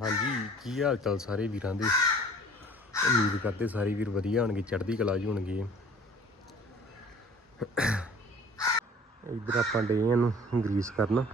ਹਾਂਜੀ, ਕੀ ਹਾਲ ਚਾਲ ਸਾਰੇ ਵੀਰਾਂ ਦੇ? ਉਮੀਦ ਕਰਦੇ ਸਾਰੇ ਵੀਰ ਵਧੀਆ ਹੋਣਗੇ, ਚੜ੍ਹਦੀ ਕਲਾ 'ਚ ਹੋਣਗੇ। ਇੱਧਰ ਆਪਾਂ ਡੇ ਨੂੰ ਗਰੀਸ ਕਰਨ।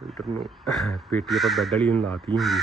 ਇੱਧਰ ਨੂੰ ਪੇਟੀ ਆਪਾਂ ਬੈੱਡ ਵਾਲੀ ਨੂੰ ਲਾਤੀ ਹੈਗੀ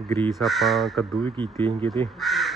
ਗਰੀਸ ਆਪਾਂ ਕੱਦੂ ਵੀ ਕੀਤੇ ਹੈਗੇ ਤੇ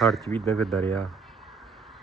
ਹੜ ਚ ਵੀ ਇਦਾਂ ਫਿਰਦਾ ਰਿਹਾ।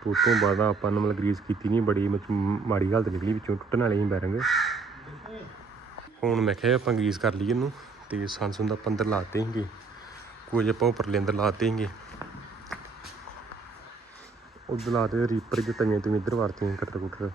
ਤੇ ਉਸ ਤੋਂ ਬਾਅਦ ਆਪਾਂ ਨੇ ਮਤਲਬ ਗਰੀਸ ਕੀਤੀ ਨਹੀਂ ਬੜੀ ਮਾੜੀ ਹਾਲਤ ਨਿਕਲੀ ਵਿੱਚੋਂ, ਟੁੱਟਣ ਵਾਲੇ ਸੀ ਬੈਰੰਗ। ਹੁਣ ਮੈਂ ਕਿਹਾ ਆਪਾਂ ਗਰੀਸ ਕਰ ਲਈਏ ਇਹਨੂੰ ਤੇ ਸੰਸੁੰ ਦਾ ਆਪਾਂ ਅੰਦਰ ਲਾਤੇ ਸੀਗੇ ਕੁਝ ਆਪਾਂ ਉੱਪਰਲੇ ਅੰਦਰ ਲਾਤੇ ਸੀਗੇ ਉਧਰ ਲਾਤੇ ਰੀਪਰ ਦੇ ਤਵੀਆਂ ਤੇ ਇੱਧਰ ਵਰਤੀਆਂ ਕਟਰ ਕੁਟਰ।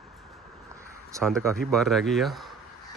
ਸੰਦ ਕਾਫੀ ਬਾਹਰ ਰਹਿ ਗਏ ਆ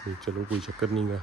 ਤੇ ਚਲੋ ਕੋਈ ਚੱਕਰ ਨਹੀਂਗਾ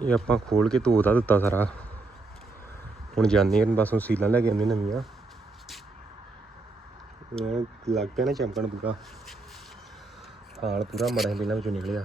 ਇਹ ਆਪਾਂ ਖੋਲ ਕੇ ਧੋ ਧੋਤਾ ਦਿੱਤਾ ਸਾਰਾ। ਹੁਣ ਜਾਂਦੇ ਹਾਂ, ਬਸ ਉਹ ਸੀਲਾਂ ਲੈ ਕੇ ਆਉਂਦੇ ਨਵੀਆਂ। ਲੱਗ ਪਿਆ ਨਾ ਚਮਕਣ ਪੂਰਾ। ਹਾਲ ਪੂਰਾ ਮੜਾ ਪਹਿਲਾਂ ਵਿੱਚੋਂ ਨਿਕਲਿਆ।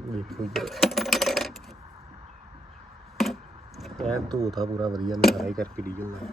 ਵੇਖੋ ਇਹ ਧੋਤਾ ਪੂਰਾ ਵਧੀਆ ਨਜ਼ਾਰਾ ਹੀ ਕਰਕੇ ਡੀਜ਼ਲ ਨਾਲ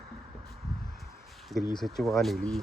ਗਰੀਸ ਵਿੱਚ ਆ ਨਿਕਲੀ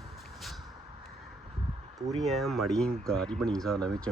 ਪੂਰੀ ਐ ਮੜੀ ਗਾਜ ਹੀ ਬਣੀ ਹਿਸਾਬ ਵਿੱਚ।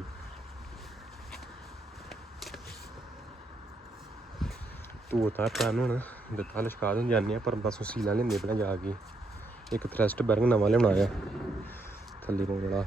ਧੋਤਾ ਤਾਂ ਹੁਣ ਦਿੱਤਾ ਲਸ਼ਕਾ ਨੂੰ ਜਾਂਦੇ ਆ, ਪਰ ਬਸ ਉਹ ਸੀਲਾਂ ਲੈਂਦੇ ਪਹਿਲਾਂ ਜਾ ਕੇ। ਇੱਕ ਥ੍ਰਸਟ ਬੈਰਿੰਗ ਨਵਾਂ ਲਿਆਉਣਾ ਆ। ਥੱਲੇ ਪਾਉਣ ਵਾਲਾ।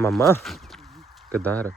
ਮੰਮਾ, ਕਿਦਾਂ ਹਰ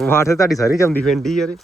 ਵਾਟ ਤੁਹਾਡੀ ਸਾਰੀ ਜੰਮਦੀ ਫੈਂਡੀ ਯਾਰ ਇਹ।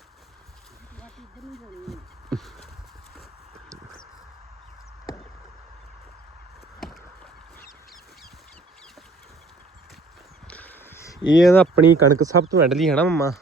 ਇਹ ਆਪਣੀ ਕਣਕ ਸਭ ਤੋਂ ਐਂਡ ਹੈ ਨਾ ਮੰਮਾ।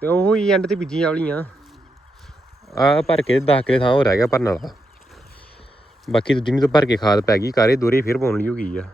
ਤੇ ਉਹ ਹੀ ਐਂਡ ਤੇ ਬੀਜੀਆਂ ਵਾਲੀਆਂ। ਆ ਭਰ ਕੇ 10 ਕਿਲੇ ਥਾਂ ਹੋ ਰਹਿ ਗਿਆ ਭਰਨ ਵਾਲਾ। ਬਾਕੀ ਦੂਜੀ ਨੂੰ ਤਾਂ ਭਰ ਕੇ ਖਾਦ ਪੈ ਗਈ ਕਾਰੇ ਦੋਰੇ ਫਿਰ ਪਾਉਣ ਲਈ ਹੋ ਗਈ ਆ।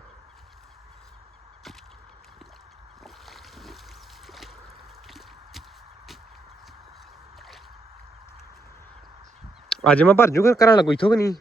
ਅੱਜ ਮੈਂ ਭਰ ਜੂ ਘਰਾਂ ਵਾਲਾ ਕੋਈ ਇਥੋਂ ਕਿ ਨਹੀਂ?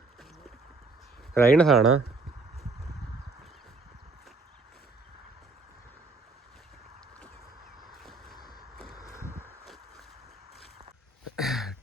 ਰਾਈ ਨਾ। ਖਾਣਾ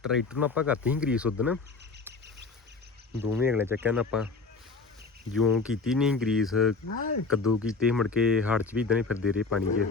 ਟਰੈਕਟਰ ਨੂੰ ਆਪਾਂ ਕਰਤੀ ਸੀ ਗਰੀਸ ਉਦਨ ਦੋਵੇਂ ਅਗਲੇ ਚੱਕਿਆਂ ਨੂੰ ਆਪਾਂ। ਜਿਉਂ ਕੀਤੀ ਨਹੀਂ ਗਰੀਸ ਕੱਦੂ ਕੀਤੇ ਮੁੜ ਕੇ ਹੜ ਚ ਵੀ ਇਦਾਂ ਹੀ ਫਿਰਦੇ ਰਹੇ ਪਾਣੀ 'ਚ।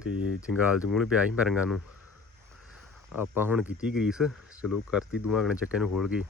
ਤੇ ਜੰਗਾਲ ਜੰਗੂਲ ਪਿਆ ਸੀ ਬਰੰਗਾਂ ਨੂੰ। ਆਪਾਂ ਹੁਣ ਕੀਤੀ ਗਰੀਸ। ਚਲੋ ਕਰਤੀ ਦੋਵਾਂ ਅਗਲੇ ਚੱਕਿਆਂ ਨੂੰ ਖੋਲ ਕੇ।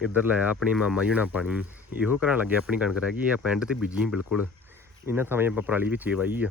ਇੱਧਰ ਲਾਇਆ ਆਪਣੀ ਮਾਮਾ ਜੀ ਹੁਣਾਂ ਪਾਣੀ। ਇਹੋ ਕਰਾਂ ਲੱਗੇ ਆਪਣੀ ਕਣਕ ਰਹਿ ਗਈ ਆ ਪਿੰਡ ਤੇ ਬੀਜੀ ਬਿਲਕੁਲ। ਇਹਨਾਂ ਥਾਵੇਂ ਆਪਾਂ ਪਰਾਲੀ ਵਿੱਚ ਵਾਈ ਆ।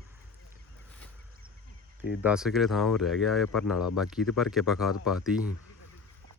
ਤੇ 10 ਕਿਲੇ ਥਾਂ ਹੋਰ ਰਹਿ ਗਿਆ ਇਹ ਭਰਨ ਵਾਲਾ ਬਾਕੀ ਤੇ ਭਰ ਕੇ ਆਪਾਂ ਖਾਦ ਪਾਤੀ ਸੀ।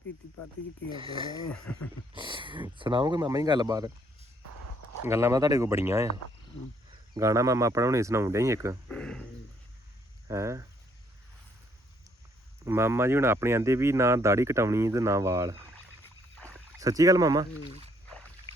ਪੀਤੀ ਪਾਤੀ ਚ ਕੀ ਕਰਦੇ ਸੁਣਾਓ ਕੋਈ ਮਾਮਾ ਜੀ ਗੱਲਬਾਤ? ਗੱਲਾਂ ਮੈਂ ਤੁਹਾਡੇ ਕੋਲ ਬੜੀਆਂ ਆ। ਗਾਣਾ ਮਾਮਾ ਆਪਣਾ ਹੁਣੇ ਸੁਣਾਉਣ ਡਿਆ ਸੀ ਇੱਕ। ਹੈ? ਮਾਮਾ ਜੀ ਹੁਣ ਆਪਣੇ ਆਂਦੇ ਵੀ ਨਾ ਦਾੜੀ ਕਟਾਉਣੀ ਤੇ ਨਾ ਵਾਲ। ਸੱਚੀ ਗੱਲ ਮਾਮਾ?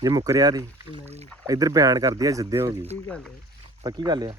ਜੇ ਮੁੱਕਰਿਆ ਦੀ ਨਹੀਂ। ਇੱਧਰ ਬਿਆਨ ਕਰਦੀ ਆ ਸਿੱਧੇ ਹੋ ਗਈ। ਕੀ ਗੱਲ ਹੈ। ਪੱਕੀ ਗੱਲ ਆ?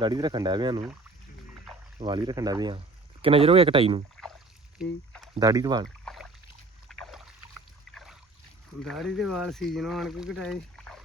ਦਾੜੀ ਤੇ ਰੱਖਣ ਡਿਆ ਵਿਆਂ ਨੂੰ ਵਾਲ ਰੱਖਣ ਡਿਆ ਵਿਆਂ ਕਿੰਨਾ ਚਿਰ ਹੋ ਗਿਆ ਕਟਾਈ ਨੂੰ? ਕੀ? ਦਾੜੀ ਤੇ ਵਾਲ। ਦਾੜੀ ਦੇ ਵਾਲ ਸੀਜ਼ਨ ਆਣ ਕੇ ਕਟਾਏ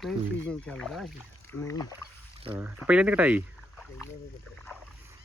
ਨਹੀਂ ਸੀਜ਼ਨ ਚੱਲਦਾ ਸੀ। ਨਹੀਂ। ਹਾਂ ਤੇ ਪਹਿਲਾਂ ਦੀ ਕਟਾਈ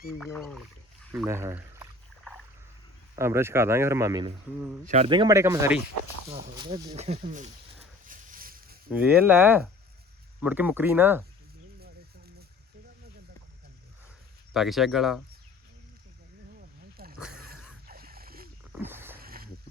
ਸੀਜ਼ਨ ਆਣ ਕੇ। ਮੈਂ ਹਾਂ। ਅਮਰਾ ਛਕਾ ਦਾਂਗੇ ਫਿਰ ਮਾਮੇ ਨੂੰ। ਹੂੰ। ਛੱਡ ਦੇਂਗੇ ਬੜੇ ਕੰਮ ਸਾਰੀ? ਆਹੋ ਵੇਲ ਲੈ। ਮੁੜ ਕੇ ਮੁਕਰੀ ਨਾ। ਪੈਕ ਸ਼ੈਕ ਗਲਾ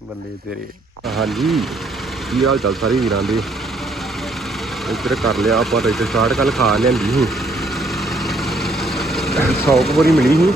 ਬੱਲੇ ਤੇਰੇ। ਹਾਂਜੀ। ਕੀ ਹਾਲ ਚਾਲ ਸਾਰੇ ਵੀਰਾਂ ਦੇ? ਇੱਧਰ ਕਰ ਲਿਆ ਆਪਾਂ ਰਜਿਸਟਰ ਸਟਾਰਟ ਕੱਲ ਖਾ ਲਿਆਂਦੀ ਸੀ। 100 ਕੁ ਬੋਰੀ ਮਿਲੀ ਸੀ।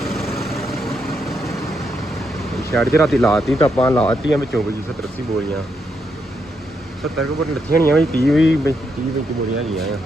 ਸ਼ਾਇਦ ਚ ਰਾਤੀ ਲਾਤੀ ਤਾਂ ਆਪਾਂ ਲਾਤੀਆਂ ਵਿੱਚੋਂ ਵੀ 70 80 ਬੋਰੀਆਂ। 70 ਕੁ ਬੋਰੀਆਂ ਲੱਥੀਆਂ ਹੋਣੀਆਂ ਵੀ 30 ਵੀ 30 ਵਿੱਚ ਬੋਰੀਆਂ ਹੈਗੀਆਂ ਆ।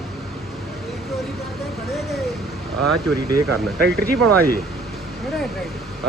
ਆ ਚੋਰੀ ਡੇ ਕਰਨ। ਟਰੈਕਟਰ ਹੀ ਪਾਉਣਾ ਜੀ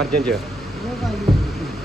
ਅਰਜਨ 'ਚ।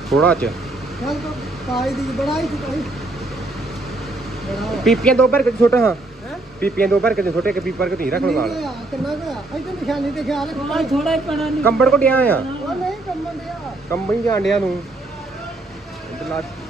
ਥੋੜਾ 'ਚ। ਚੱਲ ਤਾਂ ਕਾਈ ਦੀ ਬੜਾ ਪੀਪੀਆਂ ਦੋ ਭਰ ਕੇ ਛੋਟਾ ਹਾਂ। ਪੀਪੀਆਂ ਦੋ ਭਰ ਕੇ ਛੋਟੇ ਇੱਕ ਪੀਪਰ ਕੇ ਧੀ ਰੱਖ ਨਾਲ। ਕਿੰਨਾ ਕੁ ਆ? ਇੱਥੇ ਨਿਸ਼ਾਨੀ ਤੇ ਖਿਆਲ ਰੱਖ ਥੋੜਾ ਹੀ ਪੈਣਾ ਨਹੀਂ। ਕੰਬੜ ਕੋ ਡਿਆ ਆ। ਉਹ ਨਹੀਂ ਕੰਮਣ ਦਿਆ ਕੰਬਣੀ ਜਾਂਡਿਆਂ ਨੂੰ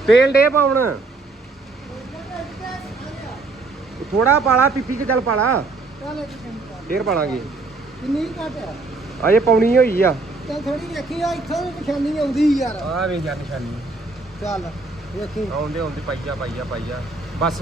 ਤੇਲ ਡੇ ਪਾਉਣ ਥੋੜਾ ਪਾਲਾ ਪੀਪੀ ਕੇ ਚੱਲ ਪਾਲਾ। ਫੇਰ ਪਾਲਾਂਗੇ। ਕਿੰਨੀ ਘਟ ਆ? ਅਜੇ ਪਾਉਣੀ ਹੋਈ ਆ। ਚੱਲ ਥੋੜੀ ਵੇਖੀ ਆ ਇੱਥੋਂ ਵੀ ਨਿਸ਼ਾਨੀ ਆਉਂਦੀ ਯਾਰ। ਆ ਵੇ ਜਾਨ ਨਿਸ਼ਾਨੀ। ਚੱਲ ਵੇਖੀ। ਆਉਂਦੇ ਆਉਂਦੇ ਪਾਈਆ ਪਾਈਆ ਪਾਈਆ। ਬਸ।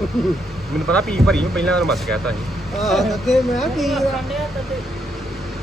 ਮੈਨੂੰ ਪਤਾ ਪੀਕ ਭਰੀ ਪਹਿਲਾਂ ਉਹਨੂੰ ਬਸ ਕਹਿਤਾ ਸੀ। ਆਹ ਦੱਦੇ ਮੈਂ ਕੀ।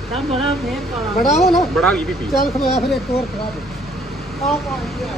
ਤਾਂ ਬੜਾ ਫੇਰ ਕਾਲਾ ਬੜਾ ਹੋ ਨਾ। ਬੜਾ ਗਈ ਪੀਪੀ ਚੱਲ ਖਵਾ ਫਿਰ ਇੱਕ ਹੋਰ ਖਵਾ ਦੇ ਆ ਪਾਣੀ ਆ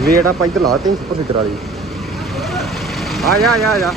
ਵੇੜਾ ਆਪਾਂ ਇੱਧਰ ਲਾ ਤੇ ਸੁਪਰ ਹੀਟਰ ਵਾਲੀ। ਆ ਜਾ ਆ ਜਾ ਆ ਜਾ।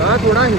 ਨਾ ਥੋੜਾ ਹੀ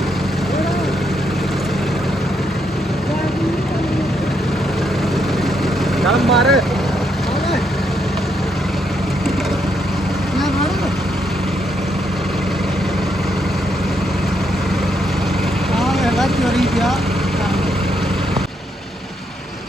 ਚੱਲ ਮਾਰ।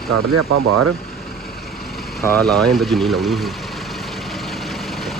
ਕੱਢ ਲਿਆ ਆਪਾਂ ਬਾਹਰ। ਖਾ ਲਾ ਜਾਂਦਾ ਜਿੰਨੀ ਲਾਉਣੀ ਸੀ।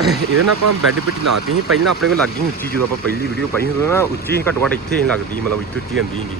ਇਹਦੇ ਨਾਲ ਆਪਾਂ ਬੈੱਡ ਪਿੱਟ ਲਾਤੀ ਸੀ। ਪਹਿਲਾਂ ਆਪਣੇ ਕੋਲ ਲੱਗੀ ਸੀ ਉੱਚੀ ਜਦੋਂ ਆਪਾਂ ਪਹਿਲੀ ਵੀਡੀਓ ਪਾਈ ਸੀ ਨਾ ਉੱਚੀ ਘੱਟੋ ਘੱਟ ਇੱਥੇ ਹੀ ਲੱਗਦੀ ਮਤਲਬ ਇੱਥੇ ਉੱਚੀ ਆਉਂਦੀ ਸੀਗੀ।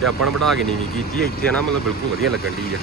ਤੇ ਆਪਾਂ ਨੇ ਵਧਾ ਕੇ ਨੀਵੀਂ ਕੀਤੀ, ਇੱਥੇ ਨਾ ਮਤਲਬ ਬਿਲਕੁਲ ਵਧੀਆ ਲੱਗਣ ਦੀ ਆ।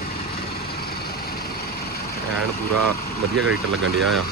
ਐਨ ਪੂਰਾ ਵਧੀਆ ਗਾਈਟਰ ਲੱਗਣ ਡਿਆ ਆ।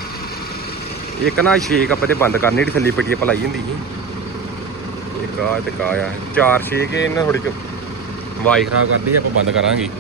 ਇੱਕ ਨਾ ਛੇਕ ਆਪਾਂ ਤੇ ਬੰਦ ਕਰਨੀ, ਜਿਹੜੀ ਥੱਲੇ ਪੱਟੀ ਆਪਾਂ ਲਾਈ ਹੁੰਦੀ ਸੀ। ਇੱਕ ਆ ਤੇ ਕਾ ਆ। ਚਾਰ ਛੇਕ ਇਹਨਾਂ ਥੋੜੀ ਜਿਹੀ ਵਾਈ ਖਰਾਬ ਕਰਦੀ ਆਪਾਂ ਬੰਦ ਕਰਾਂਗੇ।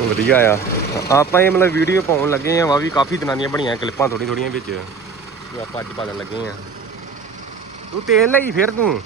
ਵਧੀਆ ਆ। ਆਪਾਂ ਇਹ ਮਤਲਬ ਵੀਡੀਓ ਪਾਉਣ ਲੱਗੇ ਆ, ਵਾ ਵੀ ਕਾਫੀ ਦਿਨਾਂ ਦੀਆਂ ਬਣੀਆਂ ਕਲਿੱਪਾਂ ਥੋੜੀ ਥੋੜੀਆਂ ਵਿੱਚ। ਜੋ ਆਪਾਂ ਅੱਜ ਪਾਣ ਲੱਗੇ ਆ। ਤੂੰ ਤੇਲ ਲਈ ਫਿਰ ਤੂੰ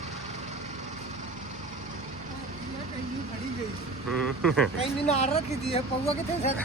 ਹੂੰ। ਇੰਨੀ ਨਾਲ ਰੱਖੀ ਦੀ ਹੈ ਪਊਆ ਕਿੱਥੇ ਸੈੱਟ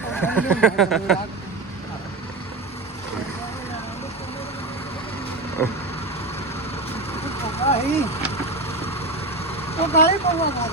ਆਹੀ। ਉਹ ਗਾਲੀ ਪਊਆ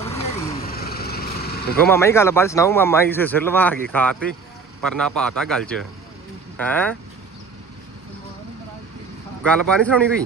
ਮਾਮਾ ਹੀ ਗੱਲਬਾਤ ਸੁਣਾਉ ਮਾਮਾ ਹੀ ਸਿਰ ਲਵਾ ਕੇ ਖਾ ਤੇ ਪਰਨਾ ਪਾਤਾ ਗੱਲ 'ਚ। ਹੈ? ਗੱਲਬਾਤ ਨਹੀਂ ਸੁਣਾਉਣੀ ਕੋਈ?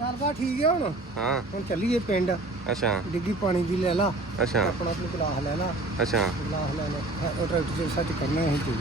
ਗੱਲਬਾਤ ਠੀਕ ਹੈ ਹੁਣ? ਹਾਂ। ਹੁਣ ਚੱਲੀਏ ਪਿੰਡ। ਅੱਛਾ। ਡਿੱਗੀ ਪਾਣੀ ਦੀ ਲੈ ਲਾ ਅੱਛਾ। ਆਪਣਾ ਆਪਣੀ ਗਲਾਸ ਲੈ ਲਾ। ਅੱਛਾ। ਗਲਾਸ ਲੈ ਲੈ। ਉਹ ਟਰੈਕਟਰ ਦੇ ਸੱਚ ਕਰਨਾ ਹੈ ਤੂੰ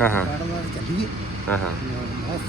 ਹਾਂ ਹਾਂ। ਮੈਡਮ ਨਾਲ ਚੱਲੀਏ। ਹਾਂ ਹਾਂ। ਬਸ।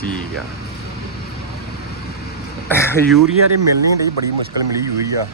ਠੀਕ ਆ। ਯੂਰੀਆ ਦੇ ਮਿਲਣੀ ਲਈ ਬੜੀ ਮੁਸ਼ਕਲ ਮਿਲੀ ਹੋਈ ਆ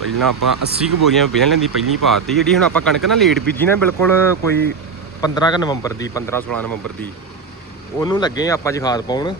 ਪਹਿਲਾਂ ਆਪਾਂ 80 ਕੁ ਬੋਰੀਆਂ ਪਹਿਲਾਂ ਲੈਂਦੀ ਪਹਿਲੀ ਪਾਤੀ ਜਿਹੜੀ ਹੁਣ ਆਪਾਂ ਕਣਕ ਨਾ ਲੇਟ ਬੀਜੀ ਨਾ ਬਿਲਕੁਲ ਕੋਈ 15 ਕੁ ਨਵੰਬਰ ਦੀ 15 16 ਨਵੰਬਰ ਦੀ। ਉਹਨੂੰ ਲੱਗੇ ਆਪਾਂ ਜੀ ਖਾਦ ਪਾਉਣ।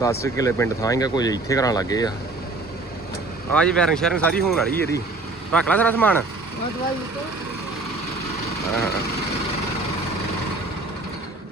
10 ਕਿਲੇ ਪਿੰਡ ਥਾਂਗਾ ਕੋਈ ਇੱਥੇ ਕਰਾਂ ਲੱਗੇ ਆ। ਆ ਜੀ ਵੈਰਿੰਗ ਸ਼ੈਰਿੰਗ ਸਾਰੀ ਹੋਣ ਵਾਲੀ ਇਹਦੀ। ਰੱਖ ਲੈ ਸਾਰਾ ਸਮਾਨ।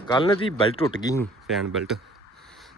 ਕੱਲ ਨਾ ਦੀ ਬੈਲਟ ਟੁੱਟ ਗਈ ਸੀ ਫੈਨ ਬੈਲਟ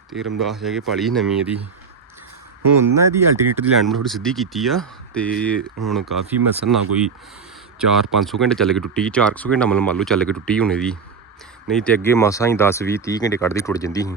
ਤੇ ਰਮਦਾਸ ਜਾ ਕੇ ਪਾਲੀ ਨਵੀਂ ਇਹਦੀ। ਹੁਣ ਨਾ ਇਹਦੀ ਅਲਟਰਨੇਟਰ ਦੀ ਲਾਈਨ ਥੋੜੀ ਸਿੱਧੀ ਕੀਤੀ ਆ ਤੇ ਹੁਣ ਕਾਫੀ ਮਸਲ ਨਾ ਕੋਈ 4-500 ਘੰਟੇ ਚੱਲ ਕੇ ਟੁੱਟੀ 400 ਘੰਟਾ ਮਤਲਬ ਮੰਨ ਲਓ ਚੱਲ ਕੇ ਟੁੱਟੀ ਹੁਣ ਇਹਦੀ। ਨਹੀਂ ਤੇ ਅੱਗੇ ਮਾਸਾਂ ਹੀ 10 20 30 ਘੰਟੇ ਕੱਢਦੀ ਟੁੱਟ ਜਾਂਦੀ ਸੀ।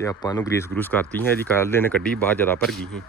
ਤੇ ਆਪਾਂ ਨੂੰ ਗਰੀਸ ਗਰੂਸ ਕਰਤੀ ਹੈ ਇਹਦੀ ਕੱਲ ਦੇ ਨੇ ਕੱਢੀ ਬਾਹਰ ਜ਼ਿਆਦਾ ਭਰ ਗਈ ਸੀ।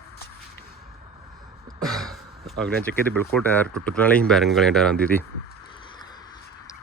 ਅਗਲੇ ਚੱਕੇ ਤੇ ਬਿਲਕੁਲ ਟਾਇਰ ਟੁੱਟਣ ਵਾਲੇ ਸੀ, ਬੈਰਿੰਗ ਵਾਲੇ ਟਾਇਰਾਂ ਦੀ ਸੀ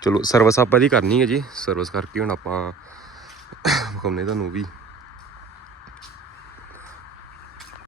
ਚਲੋ, ਸਰਵਿਸ ਆਪਾਂ ਦੀ ਕਰਨੀ ਹੈ ਜੀ, ਸਰਵਿਸ ਕਰਕੇ ਹੁਣ ਆਪਾਂ ਵਿਖਾਉਂਦੇ ਤੁਹਾਨੂੰ ਵੀ।